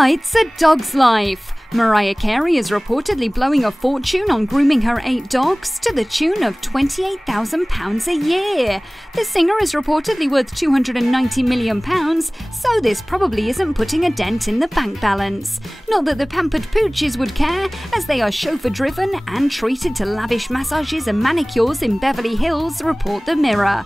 It's a dog's life. Mariah Carey is reportedly blowing a fortune on grooming her eight dogs to the tune of £28,000 a year. The singer is reportedly worth £290 million, so this probably isn't putting a dent in the bank balance. Not that the pampered pooches would care, as they are chauffeur driven and treated to lavish massages and manicures in Beverly Hills, report The Mirror.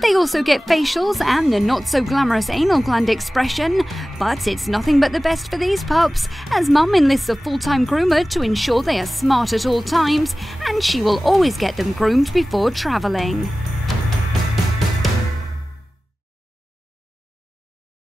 They also get facials and the not so glamorous anal gland expression, but it's nothing but the best for these pups, as mum enlists full time groomer to ensure they are smart at all times, and she will always get them groomed before travelling.